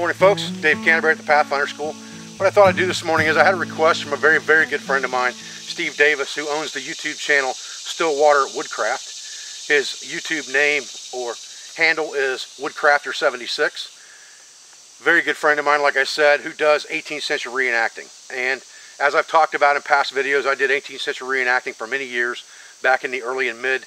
Morning folks, Dave Canterbury at the Pathfinder School. What I thought I'd do this morning is I had a request from a very, very good friend of mine, Steve Davis, who owns the YouTube channel Stillwater Woodcraft. His YouTube name or handle is Woodcrafter76. Very good friend of mine, like I said, who does 18th century reenacting. And as I've talked about in past videos, I did 18th century reenacting for many years back in the early and mid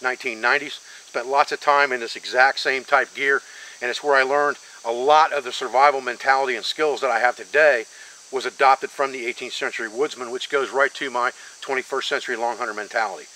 1990s. Spent lots of time in this exact same type gear, and it's where I learned a lot of the survival mentality and skills that I have today was adopted from the 18th century woodsman, which goes right to my 21st century long hunter mentality.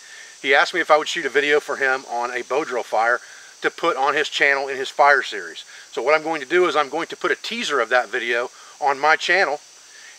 He asked me if I would shoot a video for him on a bow drill fire to put on his channel in his fire series. So what I'm going to do is I'm going to put a teaser of that video on my channel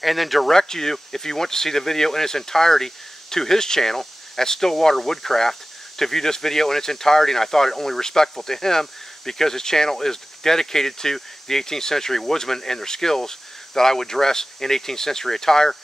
and then direct you, if you want to see the video in its entirety, to his channel at Stillwater Woodcraft to view this video in its entirety. And I thought it only respectful to him because his channel is dedicated to the 18th century woodsmen and their skills that I would dress in 18th century attire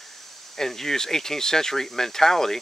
and use 18th century mentality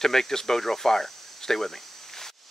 to make this bow drill fire. Stay with me.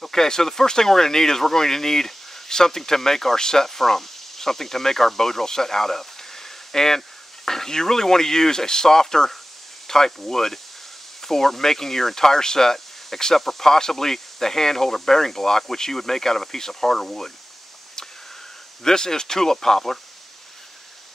Okay, so the first thing we're going to need is we're going to need something to make our set from, something to make our bow drill set out of. And you really want to use a softer type wood for making your entire set, except for possibly the handhold or bearing block, which you would make out of a piece of harder wood. This is tulip poplar.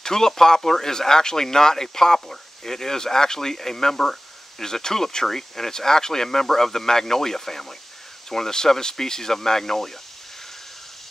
Tulip poplar is actually not a poplar. It is actually a member, it is a tulip tree, and it's actually a member of the magnolia family. It's one of the seven species of magnolia.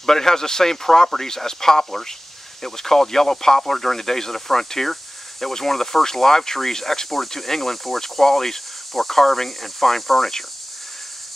But it has the same properties as poplars. It was called yellow poplar during the days of the frontier. It was one of the first live trees exported to England for its qualities for carving and fine furniture.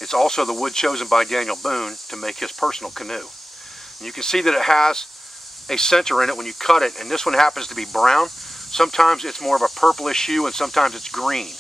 It's also the wood chosen by Daniel Boone to make his personal canoe. And you can see that it has a center in it when you cut it, and this one happens to be brown. Sometimes it's more of a purplish hue, and sometimes it's green.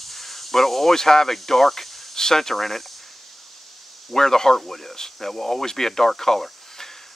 But it will always have a dark center in it where the heartwood is. That will always be a dark color.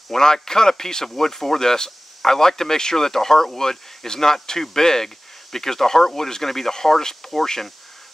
When I cut a piece of wood for this, I like to make sure that the heartwood is not too big because the heartwood is going to be the hardest portion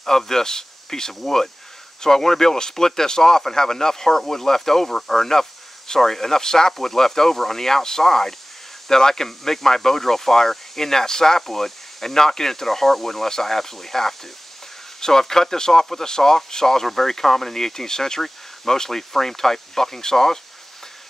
of this piece of wood. So I want to be able to split this off and have enough heartwood left over, or enough sorry, enough sapwood left over on the outside that I can make my bow drill fire in that sapwood and not get into the heartwood unless I absolutely have to. So I've cut this off with a saw. Saws were very common in the 18th century, mostly frame type bucking saws.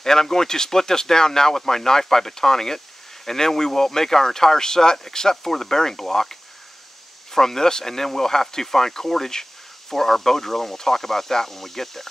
And I'm going to split this down now with my knife by batoning it. And then we will make our entire set, except for the bearing block, from this. And then we'll have to find cordage for our bow drill, and we'll talk about that when we get there.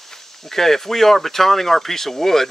Okay, if we are batoning our piece of wood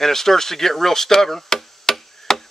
and it starts to get real stubborn,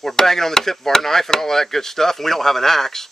we're banging on the tip of our knife and all that good stuff, and we don't have an axe,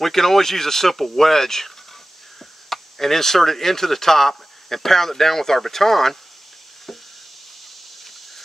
we can always use a simple wedge and insert it into the top and pound it down with our baton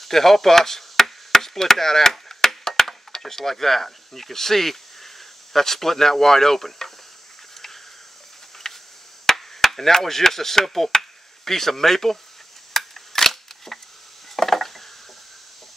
to help us split that out, just like that. And you can see that's splitting that wide open. And that was just a simple piece of maple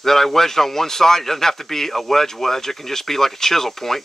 that I wedged on one side. It doesn't have to be a wedge wedge. It can just be like a chisel point.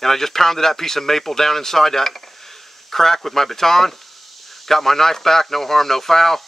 And I just pounded that piece of maple down inside that crack with my baton. Got my knife back, no harm, no foul.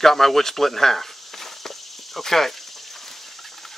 Got my wood split in half. Okay,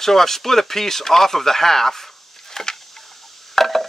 so I've split a piece off of the half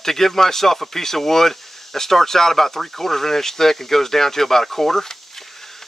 to give myself a piece of wood that starts out about three quarters of an inch thick and goes down to about a quarter.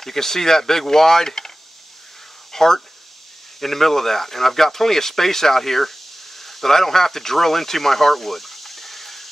You can see that big wide heart in the middle of that. And I've got plenty of space out here that I don't have to drill into my heartwood.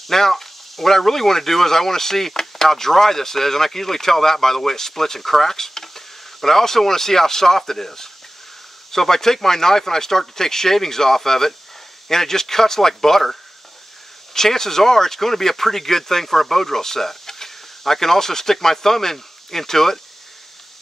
Now, what I really want to do is I want to see how dry this is, and I can usually tell that by the way it splits and cracks. But I also want to see how soft it is. So if I take my knife and I start to take shavings off of it, and it just cuts like butter, chances are it's going to be a pretty good thing for a bow drill set. I can also stick my thumb in into it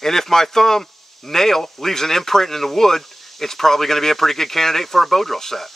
and if my thumb nail leaves an imprint in the wood, it's probably going to be a pretty good candidate for a bow drill set.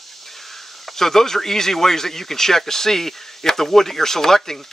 So those are easy ways that you can check to see if the wood that you're selecting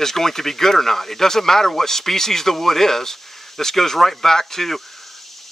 is going to be good or not. It doesn't matter what species the wood is. This goes right back to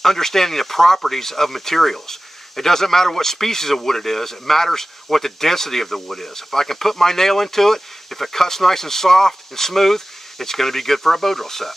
understanding the properties of materials. It doesn't matter what species of wood it is. It matters what the density of the wood is. If I can put my nail into it, if it cuts nice and soft and smooth, it's going to be good for a bow drill set.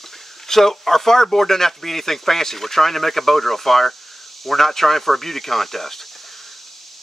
So our fireboard doesn't have to be anything fancy. We're trying to make a bow drill fire. We're not trying for a beauty contest.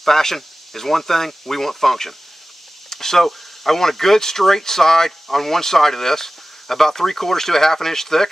Fashion is one thing, we want function. So I want a good straight side on one side of this, about three quarters to a half an inch thick.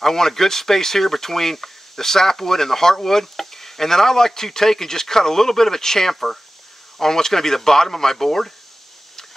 I want a good space here between the sapwood and the heartwood. And then I like to take and just cut a little bit of a chamfer on what's going to be the bottom of my board,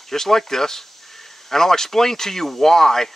just like this. And I'll explain to you why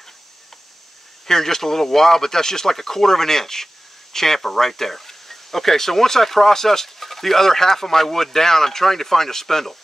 here in just a little while, but that's just like a quarter of an inch chamfer right there. Okay, so once I processed the other half of my wood down, I'm trying to find a spindle.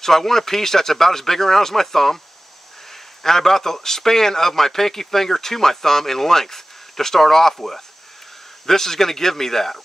So I want a piece that's about as big around as my thumb and about the span of my pinky finger to my thumb in length to start off with. This is going to give me that.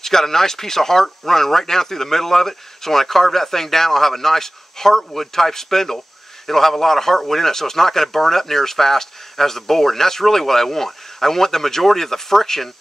It's got a nice piece of heart running right down through the middle of it. So when I carve that thing down, I'll have a nice heartwood type spindle. It'll have a lot of heartwood in it, so it's not going to burn up near as fast as the board. And that's really what I want. I want the majority of the friction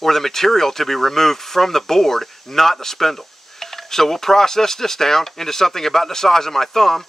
or the material to be removed from the board, not the spindle. So we'll process this down into something about the size of my thumb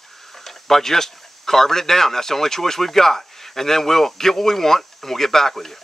by just carving it down. That's the only choice we've got. And then we'll get what we want and we'll get back with you.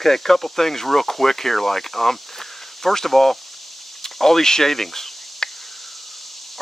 Okay, a couple things real quick here. Like, um, first of all, all these shavings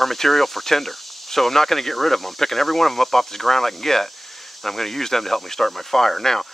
are material for tinder. So I'm not going to get rid of them. I'm picking every one of them up off the ground I can get, and I'm going to use them to help me start my fire. Now,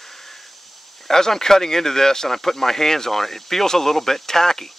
as I'm cutting into this and I'm putting my hands on it, it feels a little bit tacky.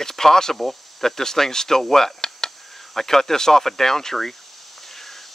It's possible that this thing is still wet. I cut this off a down tree,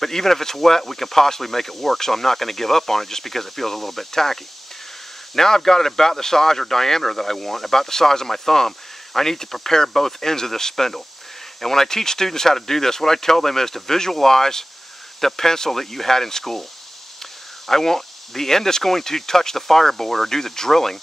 but even if it's wet, we can possibly make it work, so I'm not going to give up on it just because it feels a little bit tacky. Now I've got it about the size or diameter that I want, about the size of my thumb. I need to prepare both ends of this spindle. And when I teach students how to do this, what I tell them is to visualize the pencil that you had in school. I want the end that's going to touch the fireboard or do the drilling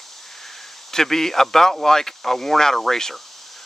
to be about like a worn out eraser.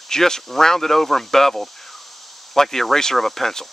Just rounded over and beveled like the eraser of a pencil.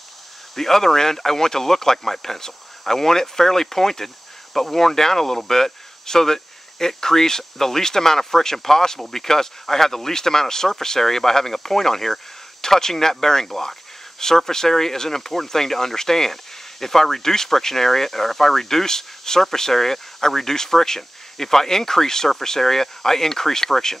The other end, I want to look like my pencil. I want it fairly pointed, but worn down a little bit so that it creates the least amount of friction possible because I have the least amount of surface area by having a point on here touching that bearing block. Surface area is an important thing to understand. If I reduce friction area, or if I reduce surface area, I reduce friction. If I increase surface area, I increase friction.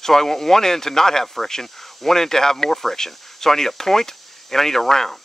So I want one end to not have friction, one end to have more friction. So I need a point and I need a round.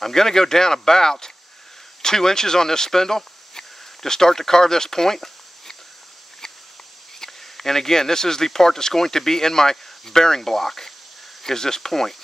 I'm going to go down about two inches on this spindle to start to carve this point. And again, this is the part that's going to be in my bearing block, is this point.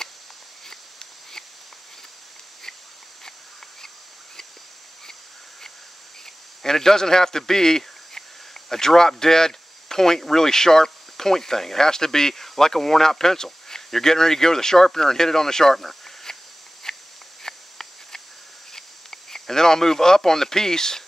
And it doesn't have to be a drop dead point, really sharp point thing. It has to be like a worn out pencil. You're getting ready to go to the sharpener and hit it on the sharpener. And then I'll move up on the piece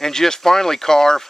and just finally carve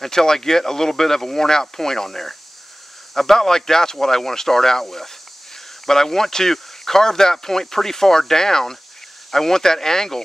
until I get a little bit of a worn out point on there. About like that's what I want to start out with. But I want to carve that point pretty far down. I want that angle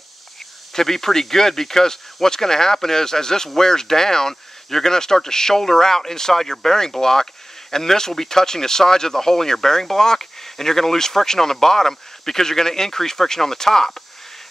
to be pretty good because what's going to happen is as this wears down, you're going to start to shoulder out inside your bearing block and this will be touching the sides of the hole in your bearing block and you're going to lose friction on the bottom because you're going to increase friction on the top.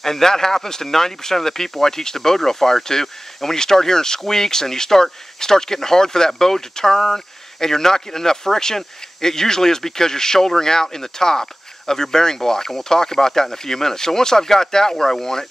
And that happens to 90% of the people I teach the bow drill fire to. And when you start hearing squeaks and you start it starts getting hard for that bow to turn and you're not getting enough friction, it usually is because you're shouldering out in the top of your bearing block. And we'll talk about that in a few minutes. So once I've got that where I want it,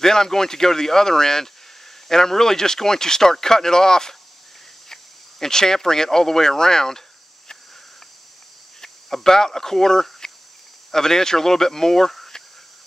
then I'm going to go to the other end and I'm really just going to start cutting it off and chamfering it all the way around about a quarter of an inch or a little bit more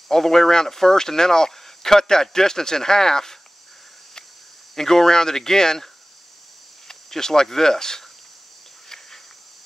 all the way around it first and then I'll cut that distance in half and go around it again just like this.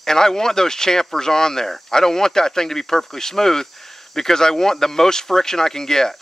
And I want those chamfers on there. I don't want that thing to be perfectly smooth because I want the most friction I can get.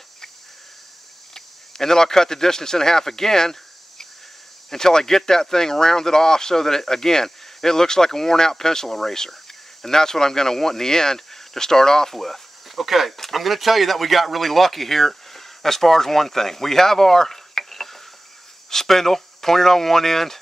And then I'll cut the distance in half again until I get that thing rounded off so that, it, again, it looks like a worn out pencil eraser. And that's what I'm going to want in the end to start off with. Okay, I'm going to tell you that we got really lucky here as far as one thing. We have our spindle pointed on one end,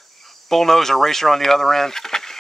bullnose eraser on the other end.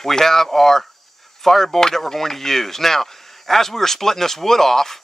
We have our fireboard that we're going to use. Now, as we were splitting this wood off,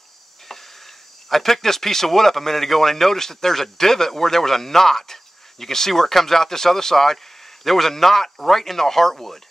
I picked this piece of wood up a minute ago and I noticed that there's a divot where there was a knot. You can see where it comes out this other side. There was a knot right in the heartwood.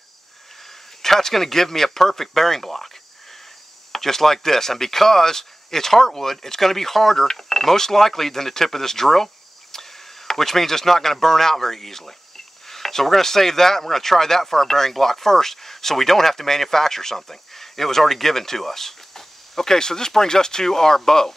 That's going to give me a perfect bearing block. Just like this. And because it's heartwood, it's going to be harder, most likely, than the tip of this drill, which means it's not going to burn out very easily. So we're going to save that, and we're going to try that for our bearing block first, so we don't have to manufacture something. It was already given to us. Okay, so this brings us to our bow.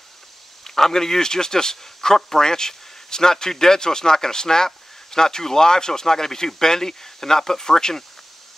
I'm going to use just this crook branch. It's not too dead, so it's not going to snap. It's not too live, so it's not going to be too bendy to not put friction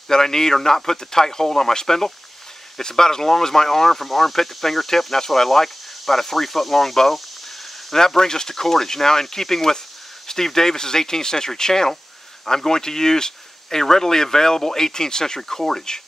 that I need or not put the tight hold on my spindle. It's about as long as my arm from armpit to fingertip, and that's what I like, about a three foot long bow. And that brings us to cordage. Now, in keeping with Steve Davis's 18th century channel, I'm going to use a readily available 18th century cordage.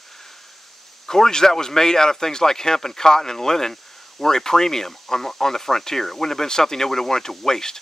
Cordage that was made out of things like hemp and cotton and linen were a premium on, on the frontier. It wouldn't have been something they would have wanted to waste.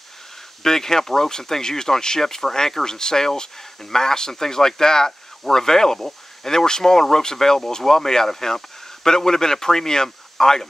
Big hemp ropes and things used on ships for anchors and sails and masts and things like that were available. And there were smaller ropes available as well made out of hemp, but it would have been a premium item.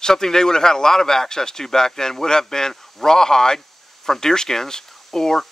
Something they would have had a lot of access to back then would have been rawhide from deerskins or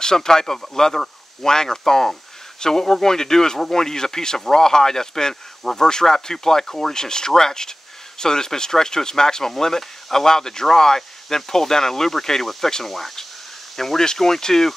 some type of leather whang or thong. So what we're going to do is we're going to use a piece of rawhide that's been reverse wrapped two-ply cordage and stretched so that it's been stretched to its maximum limit, allowed to dry, then pulled down and lubricated with fixing wax. And we're just going to,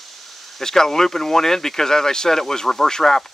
it's got a loop in one end because as I said it was reverse wrap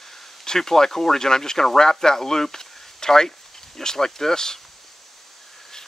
two-ply cordage and I'm just going to wrap that loop tight just like this.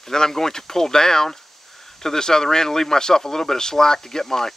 And then I'm going to pull down to this other end and leave myself a little bit of slack to get my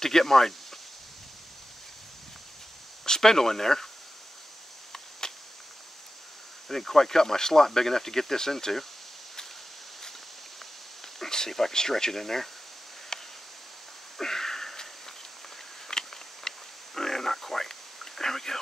to get my spindle in there. I didn't quite cut my slot big enough to get this into. Let's see if I can stretch it in there. Yeah, not quite. There we go.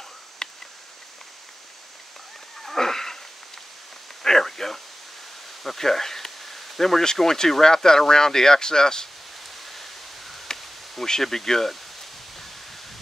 There we go. Okay. Then we're just going to wrap that around the excess. We should be good.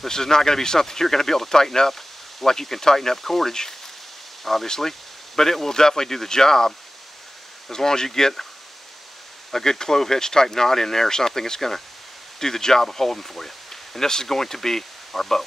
This is not going to be something you're going to be able to tighten up like you can tighten up cordage, obviously. But it will definitely do the job as long as you get a good clove hitch type knot in there or something. It's going to do the job of holding for you. And this is going to be our bow.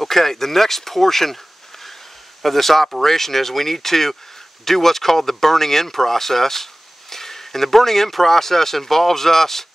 Okay, the next portion of this operation is we need to do what's called the burning in process. And the burning in process involves us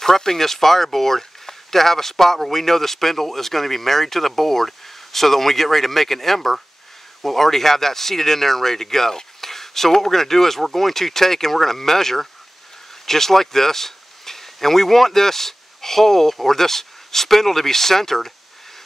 prepping this fireboard to have a spot where we know the spindle is going to be married to the board so that when we get ready to make an ember, we'll already have that seated in there and ready to go. So what we're going to do is we're going to take and we're going to measure just like this. And we want this hole or this spindle to be centered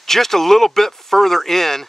just a little bit further in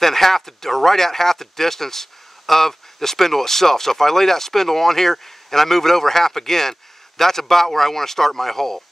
than half the, or right at half the distance of the spindle itself. So if I lay that spindle on here and I move it over half again, that's about where I want to start my hole.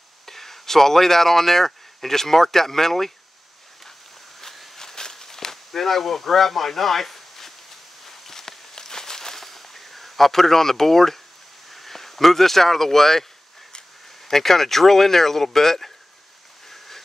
So I'll lay that on there and just mark that mentally. Then I will grab my knife. I'll put it on the board, move this out of the way, and kind of drill in there a little bit,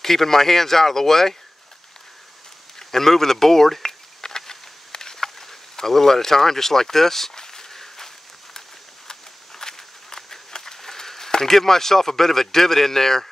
keeping my hands out of the way, and moving the board a little at a time, just like this. And give myself a bit of a divot in there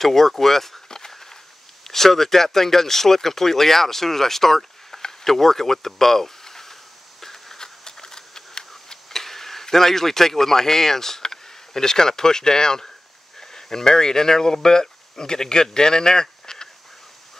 to work with so that that thing doesn't slip completely out as soon as I start to work it with the bow. Then I usually take it with my hands and just kind of push down and marry it in there a little bit and get a good dent in there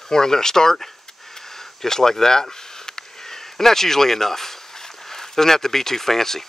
where I'm going to start just like that. And that's usually enough. Doesn't have to be too fancy.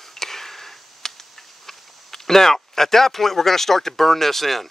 Now, at that point, we're going to start to burn this in.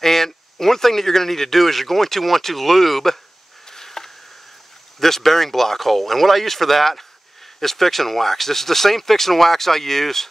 And one thing that you're going to need to do is you're going to want to lube this bearing block hole. And what I use for that is fixing wax. This is the same fixing wax I use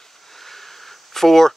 for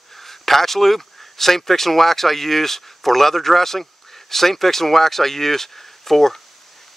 patch lube, same fixing wax I use for leather dressing, same fixing wax I use for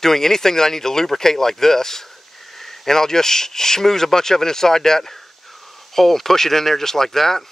doing anything that I need to lubricate like this. And I'll just schmooze a bunch of it inside that hole and push it in there just like that.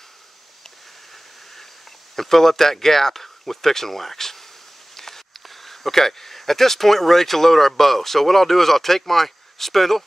And fill up that gap with fixing wax. Okay, at this point we're ready to load our bow. So what I'll do is I'll take my spindle,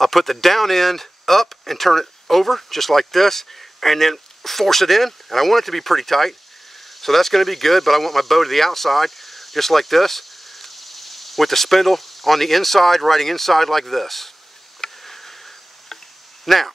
I'll put the down end up and turn it over just like this and then force it in and I want it to be pretty tight. So that's going to be good but I want my bow to the outside just like this with the spindle on the inside riding inside like this. Now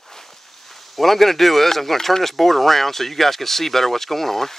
what I'm going to do is I'm going to turn this board around so you guys can see better what's going on.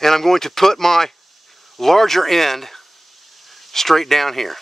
And I'm going to put my larger end straight down here.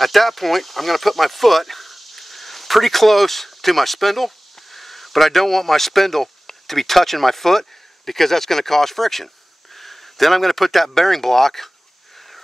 At that point, I'm going to put my foot pretty close to my spindle, but I don't want my spindle to be touching my foot because that's going to cause friction. Then I'm going to put that bearing block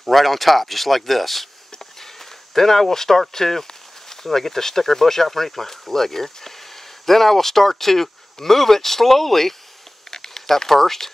right on top, just like this. Then I will start to, as I get the sticker bush out from underneath my leg here, then I will start to move it slowly at first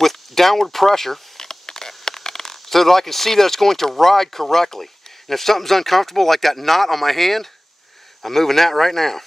with downward pressure so that I can see that it's going to ride correctly. And if something's uncomfortable like that knot on my hand, I'm moving that right now.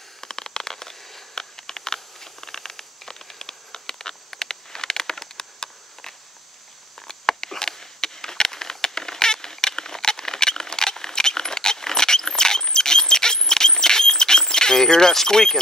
You hear that squeaking.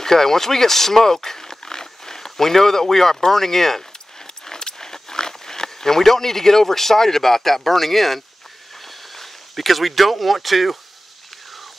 Okay, once we get smoke, we know that we are burning in. And we don't need to get overexcited about that burning in because we don't want to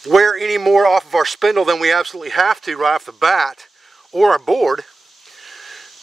wear any more off of our spindle than we absolutely have to right off the bat or our board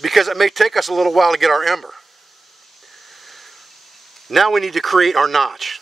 because it may take us a little while to get our ember. Now we need to create our notch.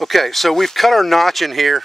Okay, so we've cut our notch in here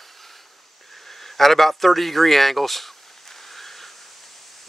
at about 30 degree angles.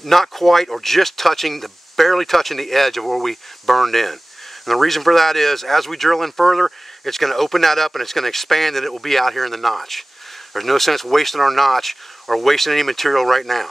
Not quite or just touching, the barely touching the edge of where we burned in. And the reason for that is as we drill in further, it's going to open that up and it's going to expand and it will be out here in the notch. There's no sense wasting our notch or wasting any material right now.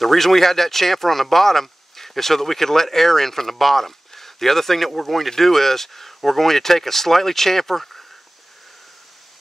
The reason we had that chamfer on the bottom is so that we could let air in from the bottom. The other thing that we're going to do is we're going to take a slightly chamfer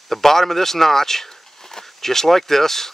the bottom of this notch just like this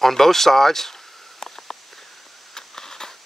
on both sides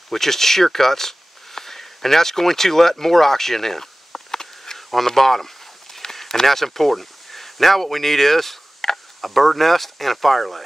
which is shear cuts and that's going to let more oxygen in on the bottom and that's important now what we need is a bird nest and a fire lay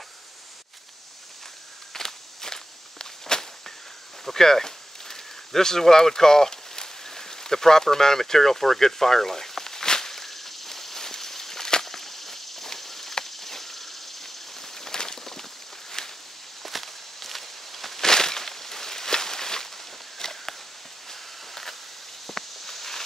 okay this is what I would call the proper amount of material for a good fire lay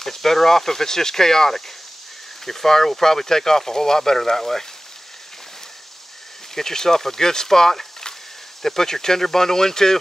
It's better off if it's just chaotic. Your fire will probably take off a whole lot better that way. Get yourself a good spot to put your tinder bundle into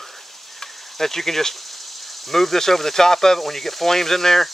that you can just move this over the top of it when you get flames in there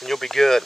and you'll be good.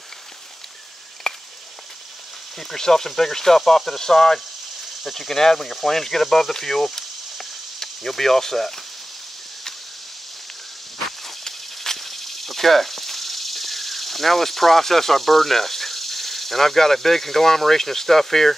Keep yourself some bigger stuff off to the side that you can add when your flames get above the fuel. You'll be all set. Okay. Now let's process our bird nest. And I've got a big conglomeration of stuff here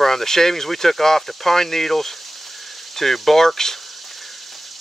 from the shavings we took off to pine needles to barks.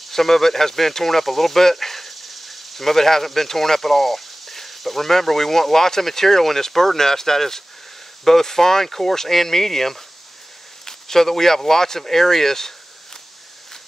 Some of it has been torn up a little bit. Some of it hasn't been torn up at all. But remember, we want lots of material in this bird nest that is both fine, coarse, and medium so that we have lots of areas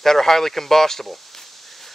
that are highly combustible.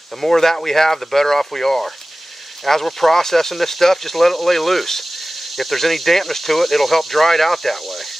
The more that we have, the better off we are as we're processing this stuff, just let it lay loose. If there's any dampness to it, it'll help dry it out that way.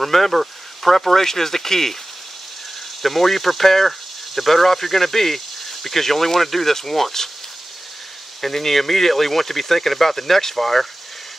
Remember, preparation is the key. The more you prepare, the better off you're going to be because you only want to do this once. And then you immediately want to be thinking about the next fire.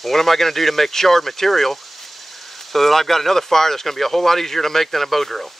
And what am I going to do to make charred material so that I've got another fire that's going to be a whole lot easier to make than a bow drill.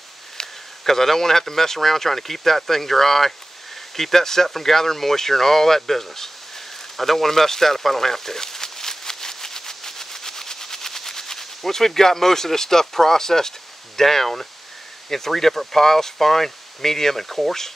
Because I don't want to have to mess around trying to keep that thing dry, keep that set from gathering moisture and all that business. I don't want to mess that if I don't have to. Once we've got most of this stuff processed down in three different piles, fine, medium, and coarse,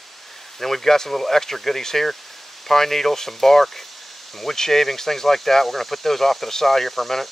then we've got some little extra goodies here. Pine needles, some bark, some wood shavings, things like that. We're going to put those off to the side here for a minute.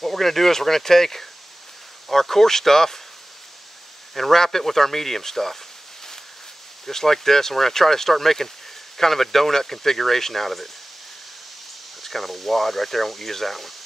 What we're going to do is we're going to take our coarse stuff and wrap it with our medium stuff. Just like this, and we're going to try to start making kind of a donut configuration out of it. That's kind of a wad right there, I won't use that one.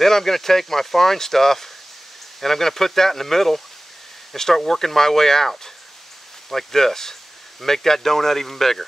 Then I'm going to take my fine stuff and I'm going to put that in the middle and start working my way out like this. Make that donut even bigger.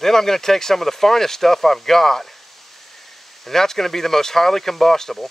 Then I'm going to take some of the finest stuff I've got and that's going to be the most highly combustible.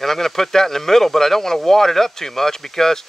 And I'm going to put that in the middle, but I don't want to wad it up too much because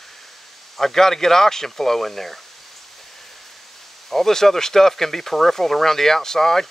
I've got to get oxygen flow in there. All this other stuff can be peripheral around the outside.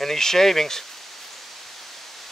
And these shavings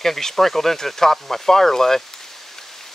can be sprinkled into the top of my fire lay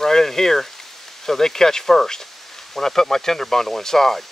right in here so they catch first when I put my tinder bundle inside.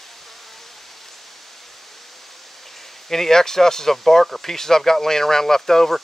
Any excesses of bark or pieces I've got laying around left over,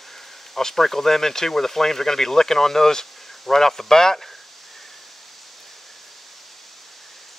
I'll sprinkle them in too where the flames are going to be licking on those right off the bat.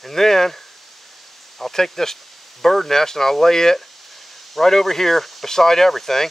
And then I'll take this bird nest and I'll lay it right over here beside everything.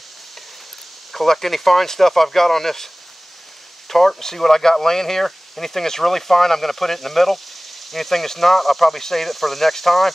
Collect any fine stuff I've got on this tarp and see what I got laying here. Anything that's really fine, I'm going to put it in the middle. Anything that's not, I'll probably save it for the next time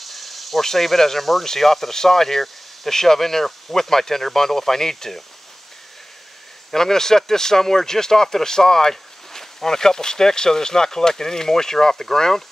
or save it as an emergency off to the side here to shove in there with my tinder bundle if I need to. And I'm going to set this somewhere just off to the side on a couple sticks so that it's not collecting any moisture off the ground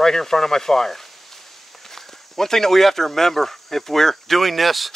right here in front of my fire. One thing that we have to remember if we're doing this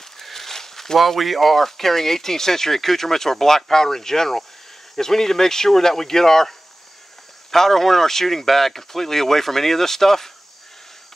while we are carrying 18th century accoutrements or black powder in general is we need to make sure that we get our powder horn in our shooting bag completely away from any of this stuff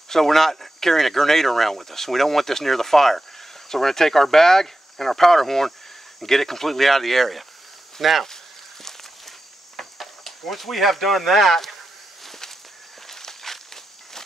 so we're not carrying a grenade around with us. We don't want this near the fire. So we're going to take our bag and our powder horn and get it completely out of the area. Now, once we have done that,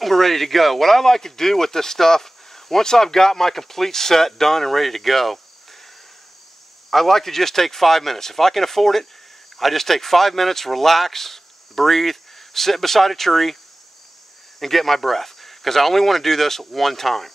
we're ready to go. What I like to do with this stuff, once I've got my complete set done and ready to go, I like to just take five minutes. If I can afford it, I just take five minutes, relax, breathe, sit beside a tree, and get my breath. Because I only want to do this one time.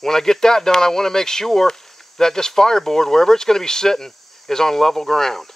When I get that done, I want to make sure that this fireboard, wherever it's going to be sitting, is on level ground.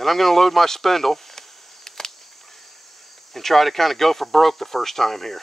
Then I'm going to load my spindle and try to kind of go for broke the first time here.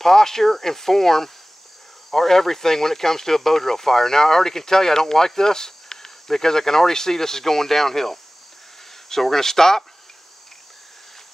Posture and form are everything when it comes to a bow drill fire. Now I already can tell you I don't like this because I can already see this is going downhill. So we're going to stop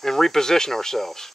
and reposition ourselves.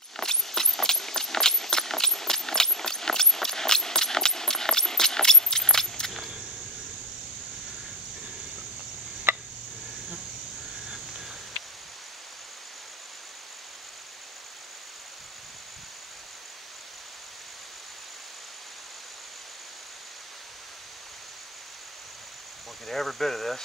We'll get every bit of this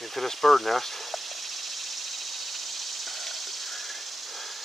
into nest.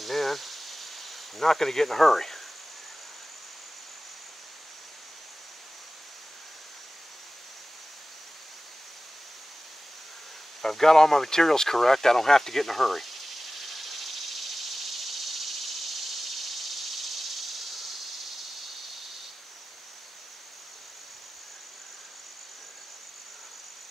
And then I'm not going to get in a hurry. If I've got all my materials correct, I don't have to get in a hurry.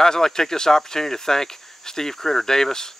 Guys, I'd like to take this opportunity to thank Steve Critter Davis,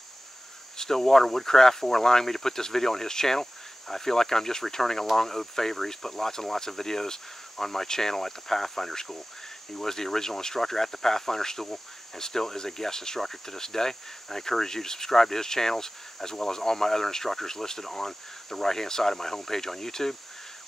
Stillwater Woodcraft for allowing me to put this video on his channel. I feel like I'm just returning a long owed favor. He's put lots and lots of videos on my channel at the Pathfinder School. He was the original instructor at the Pathfinder School and still is a guest instructor to this day. I encourage you to subscribe to his channels as well as all my other instructors listed on the right hand side of my homepage on YouTube.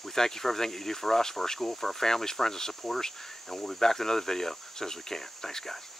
We thank you for everything that you do for us, for our school, for our families, friends, and supporters, and we'll be back with another video as soon as we can. Thanks, guys.